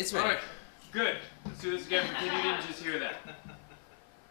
It's All ready. right, good. Let's do this again. Pretend you didn't just hear that.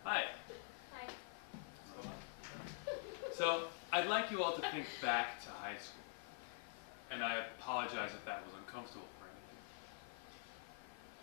Hi. Hi. So, I'd like you all to think back to high school. And I apologize if that was uncomfortable for anything.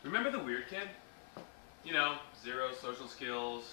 Remember the weird kid? You know, zero social skills,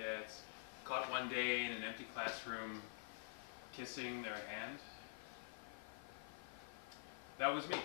gets caught one day in an empty classroom kissing their hand? That was me.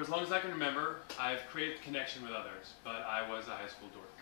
For as long as I can remember, I've created connection with others, but I was a high school dork.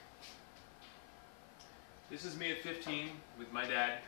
This is me at 15 with my dad.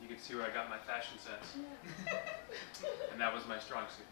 You can see where I got my fashion sense. and that was my strong suit.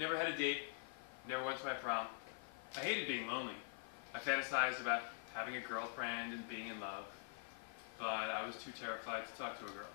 Never had a date, never went to my prom. I hated being lonely. I fantasized about having a girlfriend and being in love, but I was too terrified to talk to a girl.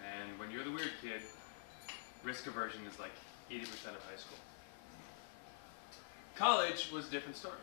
And when you're the weird kid, risk aversion is like 80% of high school. College was a different story.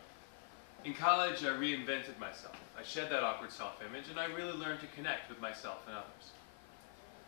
In college, I reinvented myself. I shed that awkward self-image, and I really learned to connect with myself and others.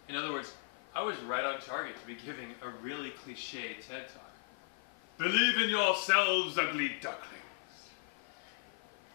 In other words, I was right on target to be giving a really cliche TED Talk. Believe in yourselves, ugly ducklings.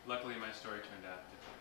Luckily, my story turned out different.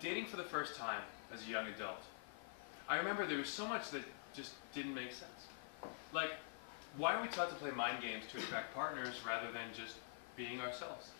Dating for the first time as a young adult, I remember there was so much that just didn't make sense. Like, why are we taught to play mind games to attract partners rather than just being ourselves?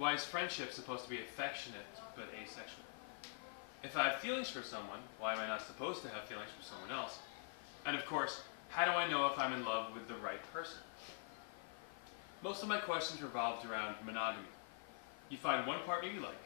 Why is friendship supposed to be affectionate but asexual? If I have feelings for someone, why am I not supposed to have feelings for someone else? And of course, how do I know if I'm in love with the right person? Most of my questions revolved around monogamy. You find one partner you like,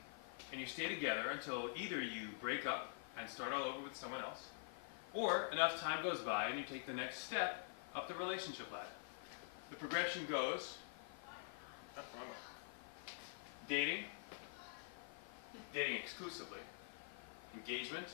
and you stay together until either you break up and start all over with someone else, or enough time goes by and you take the next step up the relationship ladder. The progression goes dating, dating exclusively, engagement,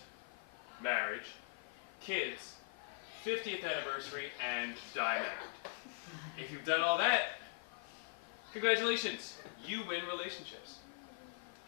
marriage, kids, 50th anniversary, and die married. If you've done all that, congratulations, you win relationships.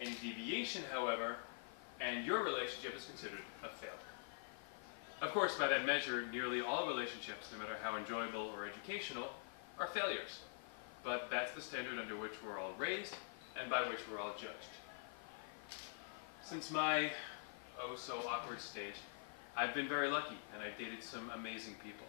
Any deviation, however, and your relationship is considered a failure. Of course, by that measure, nearly all relationships, no matter how enjoyable or educational, are failures. But that's the standard under which we're all raised and by which we're all judged. Since my oh so awkward stage, I've been very lucky and I've dated some amazing people.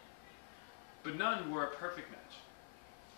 But none were a perfect match.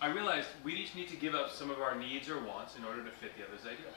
I realized we each need to give up some of our needs or wants in order to fit the other's ideals.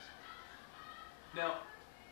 Now,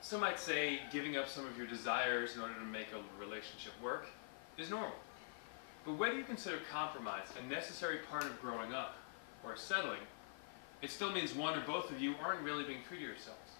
some might say giving up some of your desires in order to make a relationship work is normal. But whether you consider compromise a necessary part of growing up or settling, it still means one or both of you aren't really being true to yourselves.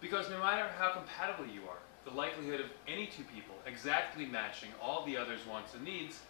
Because no matter how compatible you are, the likelihood of any two people exactly matching all the other's wants and needs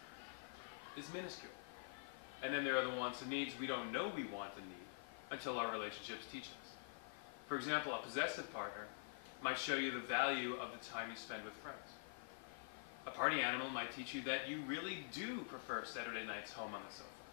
is minuscule. And then there are the wants and needs we don't know we want and need until our relationships teach us. For example, a possessive partner might show you the value of the time you spend with friends. A party animal might teach you that you really do prefer Saturday nights home on the sofa.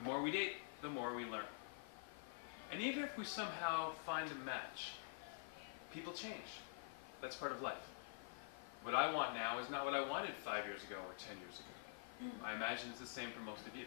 The more we date, the more we learn. And even if we somehow find a match, people change. That's part of life. What I want now is not what I wanted five years ago or ten years ago. I imagine it's the same for most of you.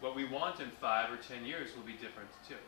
What we want in five or ten years will be different too.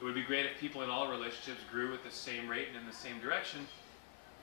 It would be great if people in all relationships grew at the same rate and in the same direction,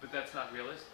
but that's not realistic.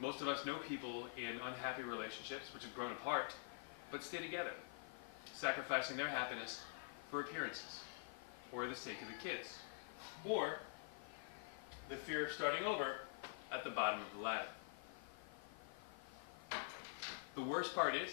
Most of us know people in unhappy relationships which have grown apart, but stay together, sacrificing their happiness for appearances, or the sake of the kids, or the fear of starting over at the bottom of the ladder. The worst part is,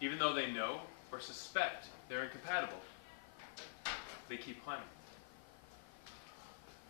even though they know or suspect they're incompatible, they keep climbing.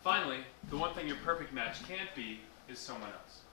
Finally, the one thing your perfect match can't be is someone else.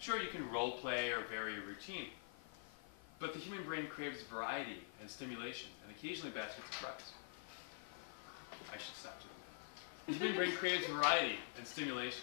Sure, you can role play or vary your routine, but the human brain craves variety and stimulation, and occasionally baskets of fries. I should stop doing that. The human brain craves variety and stimulation,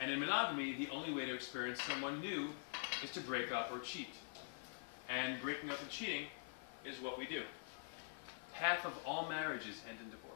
and in monogamy, the only way to experience someone new is to break up or cheat. And breaking up and cheating is what we do. Half of all marriages end in divorce.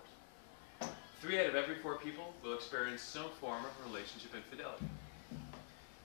Three out of every four people will experience some form of relationship infidelity.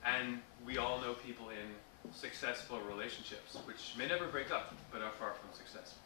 And we all know people in successful relationships, which may never break up, but are far from successful.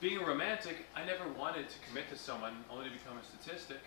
Being a romantic, I never wanted to commit to someone only to become a statistic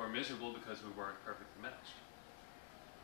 or miserable because we weren't perfectly matched.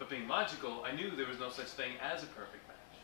But being logical, I knew there was no such thing as a perfect match.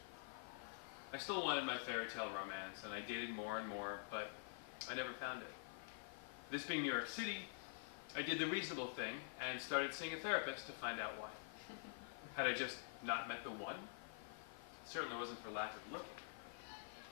I still wanted my fairy tale romance, and I dated more and more, but I never found it. This being New York City, I did the reasonable thing and started seeing a therapist to find out why. Had I just not met the one? It certainly wasn't for lack of looking.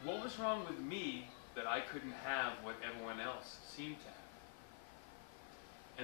What was wrong with me that I couldn't have what everyone else seemed to have?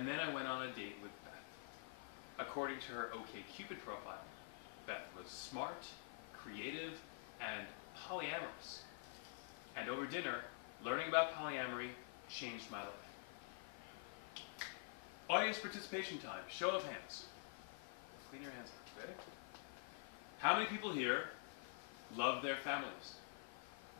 And then I went on a date with Beth. According to her OkCupid profile, Beth was smart, creative, and polyamorous. And over dinner, learning about polyamory changed my life. Audience participation time. Show of hands. Clean your hands up. Ready? How many people here love their families?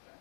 Okay.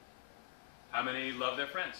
How many love their friends?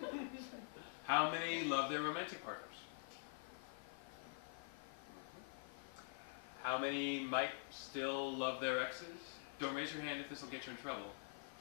How many love their romantic partners? How many might still love their exes? Don't raise your hand if this will get you in trouble.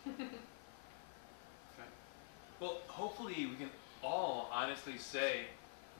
Well, hopefully we can all honestly say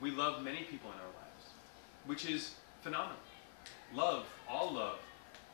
we love many people in our lives, which is phenomenal. Love, all love,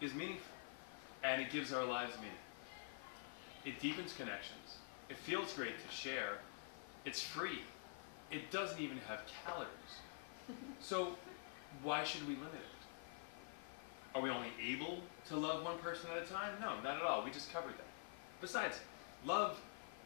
is meaningful, and it gives our lives meaning. It deepens connections. It feels great to share. It's free. It doesn't even have calories. So, why should we limit it? Are we only able to love one person at a time? No, not at all. We just covered that. Besides, love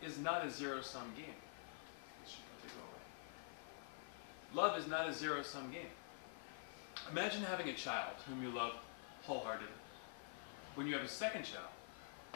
is not a zero sum game. Love is not a zero sum game. Imagine having a child whom you love wholeheartedly. When you have a second child,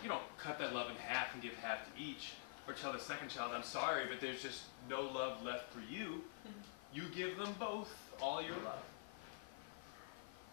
you don't cut that love in half and give half to each, or tell the second child, I'm sorry, but there's just no love left for you. Mm-hmm. You give them both all your love.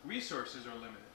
Resources are limited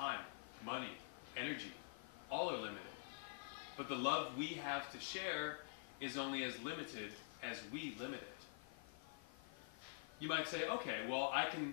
time, money, energy, all are limited. But the love we have to share is only as limited as we limit it. You might say, okay, well, I can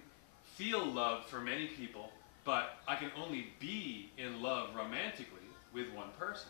feel love for many people, but I can only be in love romantically with one person.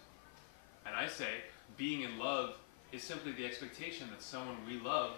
And I say, being in love is simply the expectation that someone we love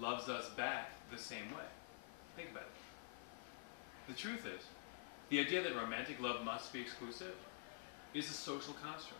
loves us back the same way. Think about it. The truth is, the idea that romantic love must be exclusive is a social construct.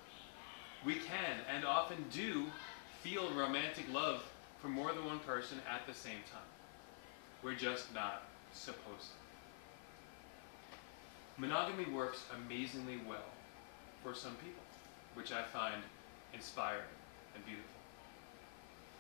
We can and often do feel romantic love for more than one person at the same time. We're just not supposed to. Monogamy works amazingly well for some people, which I find inspiring and beautiful.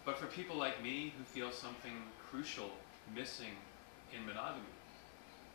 But for people like me who feel something crucial missing in monogamy,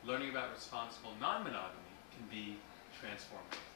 learning about responsible non-monogamy can be transformative.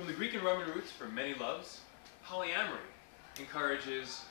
From the Greek and Roman roots for many loves, polyamory encourages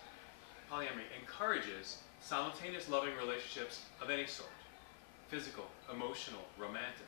polyamory encourages simultaneous loving relationships of any sort physical, emotional, romantic,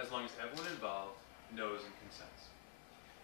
as long as everyone involved knows and consents.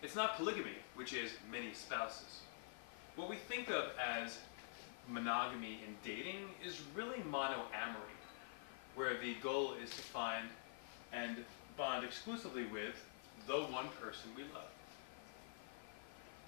It's not polygamy, which is many spouses. What we think of as monogamy in dating is really monoamory, where the goal is to find and bond exclusively with the one person we love.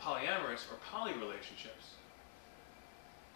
Polyamorous or poly relationships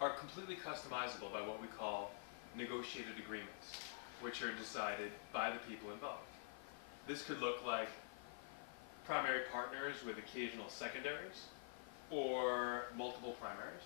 are completely customizable by what we call negotiated agreements which are decided by the people involved. This could look like primary partners with occasional secondaries, or multiple primaries,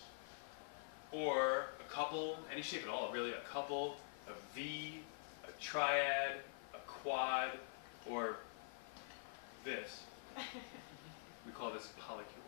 or a couple, any shape at all, really, a couple, a V, a triad, a quad, or this. we call this polycule.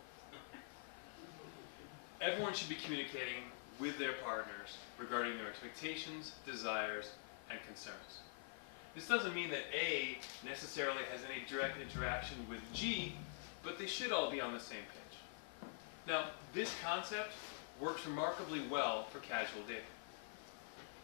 Everyone should be communicating with their partners regarding their expectations, desires, and concerns. This doesn't mean that A necessarily has any direct interaction with G, but they should all be on the same page. Now, this concept works remarkably well for casual dating.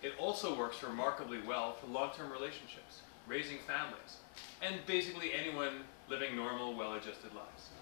It also works remarkably well for long-term relationships, raising families, and basically anyone living normal, well-adjusted lives.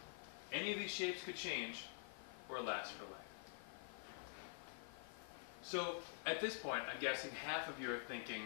Any of these shapes could change or last for life. So at this point, I'm guessing half of you are thinking,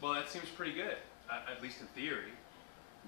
well, that seems pretty good, at least in theory.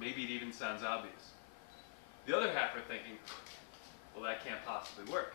Maybe it even sounds obvious. The other half are thinking, well, that can't possibly work.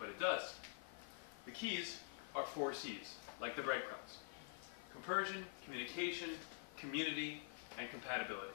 But it does. The keys are four C's, like the breadcrumbs compersion, communication, community, and compatibility.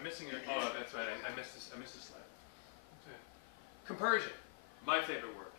I'm missing a. Oh, that's right. I, I missed this. I missed this slide. Compersion, my favorite word.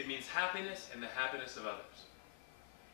It means happiness and the happiness of others.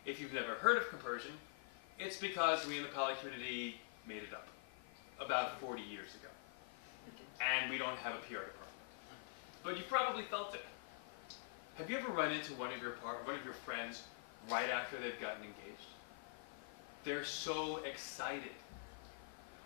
If you've never heard of compersion, it's because we in the poly community made it up about 40 years ago. And we don't have a PR department. But you probably felt it. Have you ever run into one of your par- one of your friends right after they've gotten engaged? They're so excited.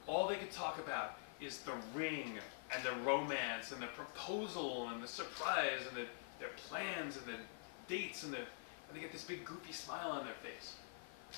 All they could talk about is the ring and the romance and the proposal and the surprise and the, their plans and the dates and the and they get this big goofy smile on their face.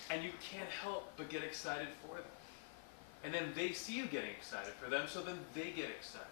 And you can't help but get excited for them. And then they see you getting excited for them, so then they get excited.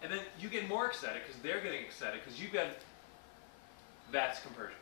And then you get more excited because they're getting excited because you've got that's compersion.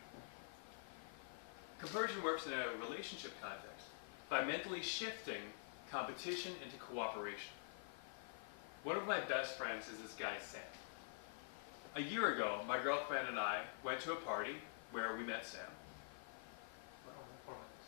Compersion works in a relationship context by mentally shifting competition into cooperation. One of my best friends is this guy, Sam. A year ago, my girlfriend and I went to a party where we met Sam. We're only four minutes.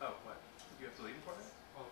Oh, what? You have to leave for me? Oh,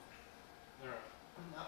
no, no,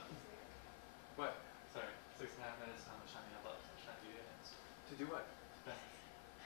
What? sorry. Six and a half minutes. How much time do you have left? I'm trying to do minutes. To do what?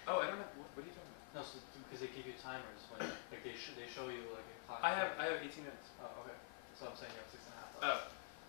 Oh, I don't know. What, what are you talking about? No, so because they give you timers when like they sh- they show you like a clock. I have I have 18 minutes. Oh, okay. So I'm saying you have six and a half left. Oh,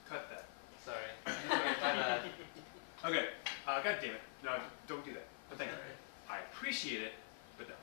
cut that. Sorry. Sorry, my bad. Okay. Uh, God damn it. No, don't do that. But thank you. I appreciate it, but no.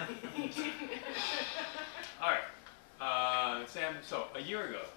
All right. Uh, Sam, so a year ago,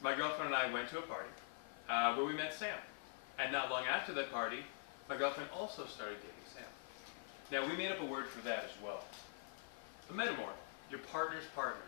my girlfriend and I went to a party uh, where we met Sam. And not long after that party, my girlfriend also started dating Sam. Now, we made up a word for that as well. A metamor, your partner's partner,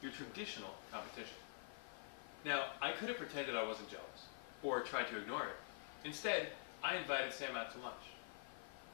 your traditional competition. Now, I could have pretended I wasn't jealous or tried to ignore it. Instead, I invited Sam out to lunch.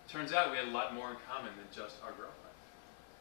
Turns out we had a lot more in common than just our girlfriend.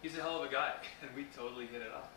He's a hell of a guy, and we totally hit it off.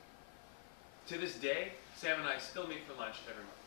To this day, Sam and I still meet for lunch every month.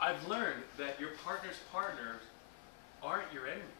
I've learned that your partner's partners aren't your enemy.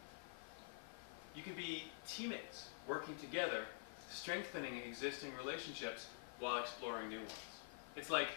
You can be teammates, working together, strengthening existing relationships while exploring new ones. It's like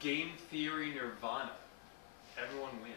game theory nirvana. Everyone wins.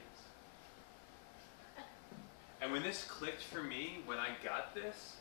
And when this clicked for me, when I got this,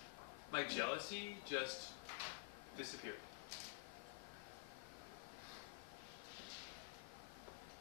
my jealousy just disappeared.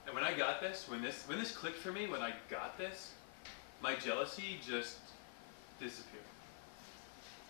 And when I got this, when this when this clicked for me, when I got this, my jealousy just disappeared.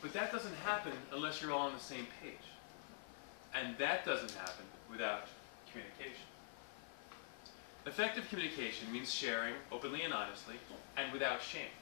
But that doesn't happen unless you're all on the same page. And that doesn't happen without communication. Effective communication means sharing openly and honestly and without shame.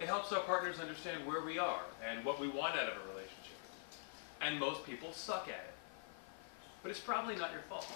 It helps our partners understand where we are and what we want out of a relationship. And most people suck at it. But it's probably not your fault.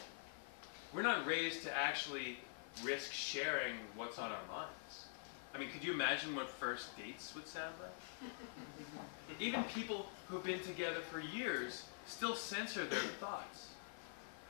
We're not raised to actually risk sharing what's on our minds. I mean, could you imagine what first dates would sound like? Even people who've been together for years still censor their thoughts.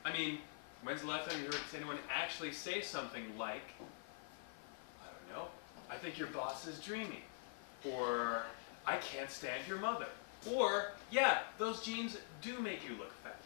I mean, when's the last time you heard anyone actually say something like, I don't know, I think your boss is dreamy. Or, I can't stand your mother. Or, yeah, those jeans do make you look fat.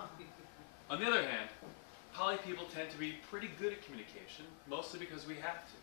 On the other hand, poly people tend to be pretty good at communication, mostly because we have to.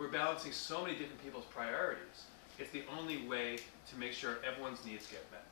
We're balancing so many different people's priorities. It's the only way to make sure everyone's needs get met.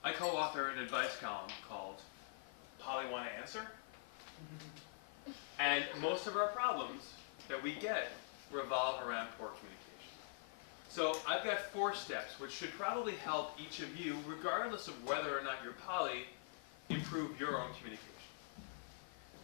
I co-author an advice column called Poly Want to Answer? And most of our problems that we get revolve around poor communication. So I've got four steps which should probably help each of you, regardless of whether or not you're poly, improve your own communication.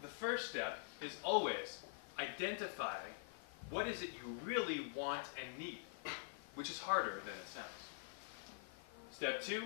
The first step is always identify what is it you really want and need, which is harder than it sounds. Step two,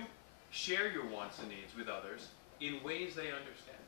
share your wants and needs with others in ways they understand.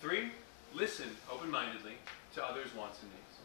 Three, listen open mindedly to others' wants and needs.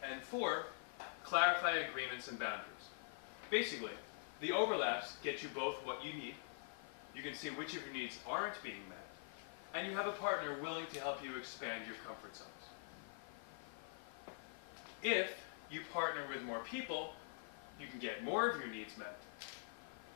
And four, clarify agreements and boundaries. Basically, the overlaps get you both what you need. You can see which of your needs aren't being met, and you have a partner willing to help you expand your comfort zones. If you partner with more people, you can get more of your needs met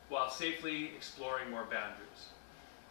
while safely exploring more boundaries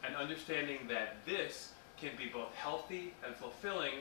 and understanding that this can be both healthy and fulfilling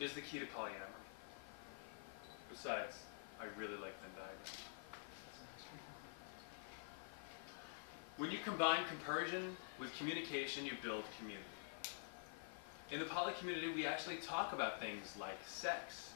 is the key to polyamory. Besides, I really like Venn diagrams. When you combine compersion with communication, you build community. In the poly community, we actually talk about things like sex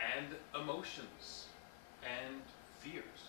and emotions and fears.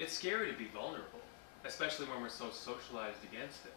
It's scary to be vulnerable, especially when we're so socialized against it.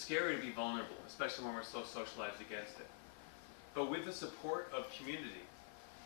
It's scary to be vulnerable, especially when we're so socialized against it. But with the support of community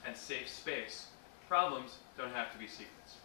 and safe space, problems don't have to be secrets.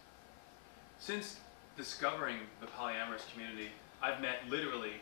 Since discovering the polyamorous community, I've met literally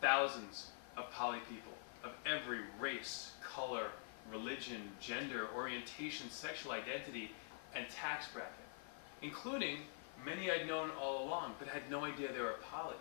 thousands of poly people of every race, color, religion, gender, orientation, sexual identity, and tax bracket, including many I'd known all along but had no idea they were poly.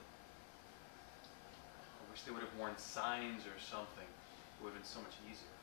Wish they would have worn signs or something. It would have been so much easier.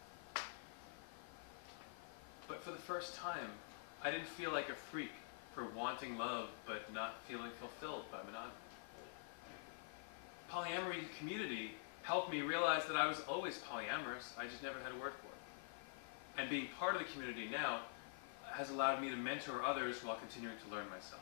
But for the first time, I didn't feel like a freak for wanting love but not feeling fulfilled by monogamy. Polyamory community helped me realize that I was always polyamorous, I just never had a word for it. And being part of the community now has allowed me to mentor others while continuing to learn myself.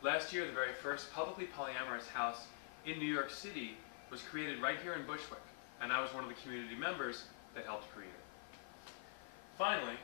Last year, the very first publicly polyamorous house in New York City was created right here in Bushwick, and I was one of the community members that helped create it. Finally,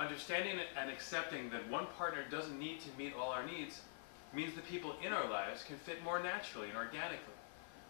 understanding and accepting that one partner doesn't need to meet all our needs means the people in our lives can fit more naturally and organically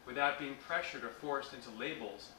without being pressured or forced into labels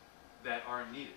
that aren't needed.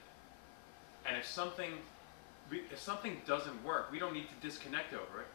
And if something if something doesn't work, we don't need to disconnect over it.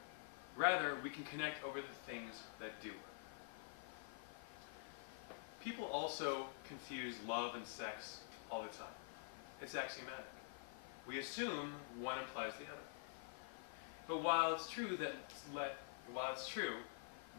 Rather, we can connect over the things that do work. People also confuse love and sex all the time. It's axiomatic. We assume one implies the other. But while it's true that let, while it's true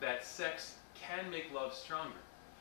that sex can make love stronger,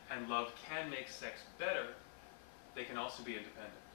and love can make sex better, they can also be independent.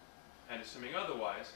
And assuming otherwise,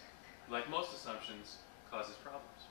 like most assumptions, causes problems.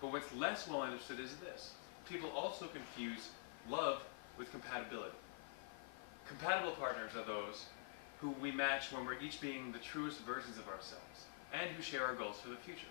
But what's less well understood is this. People also confuse love with compatibility. Compatible partners are those who we match when we're each being the truest versions of ourselves, and who share our goals for the future.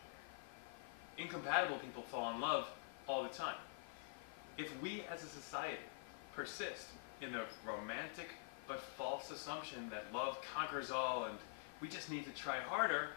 Incompatible people fall in love all the time. If we as a society persist in the romantic but false assumption that love conquers all and we just need to try harder,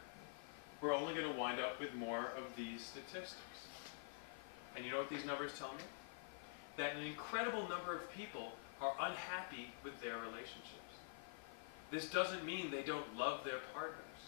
we're only going to wind up with more of these statistics. And you know what these numbers tell me? That an incredible number of people are unhappy with their relationships. This doesn't mean they don't love their partners.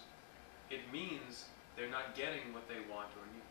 It means they're not getting what they want or need.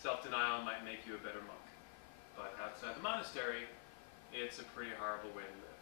Self-denial might make you a better monk, but outside the monastery, it's a pretty horrible way to live.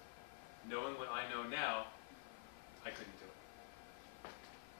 Knowing what I know now, I couldn't do it.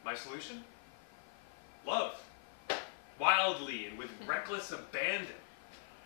My solution? Love. Wildly and with reckless abandon.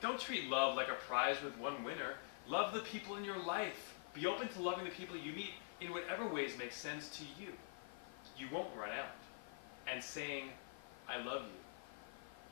Don't treat love like a prize with one winner. Love the people in your life. Be open to loving the people you meet in whatever ways make sense to you. You won't run out. And saying, I love you,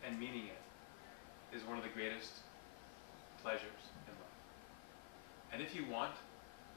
and meaning it, is one of the greatest pleasures in life. And if you want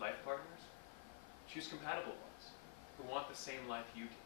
life partners, choose compatible ones who want the same life you do.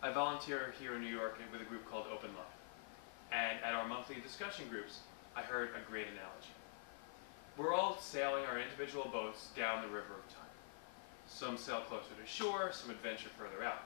I volunteer here in New York with a group called Open Love. And at our monthly discussion groups, I heard a great analogy. We're all sailing our individual boats down the river of time. Some sail closer to shore, some adventure further out.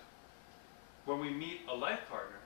When we meet a life partner,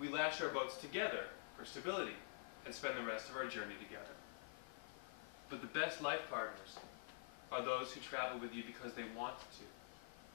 we lash our boats together for stability and spend the rest of our journey together. But the best life partners are those who travel with you because they want to,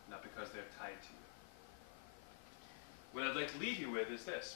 not because they're tied to you. What I'd like to leave you with is this.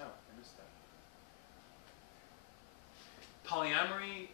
Oh, I missed that. Polyamory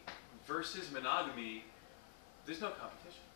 versus monogamy, there's no competition.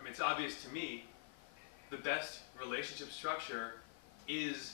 I mean, it's obvious to me the best relationship structure is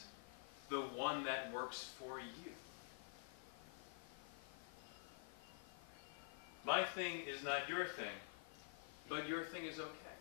the one that works for you. My thing is not your thing, but your thing is okay.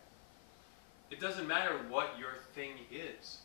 It doesn't matter what your thing is,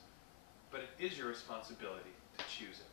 but it is your responsibility to choose it.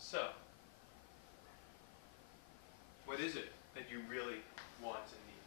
So, what is it that you really want and need?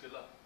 Good luck.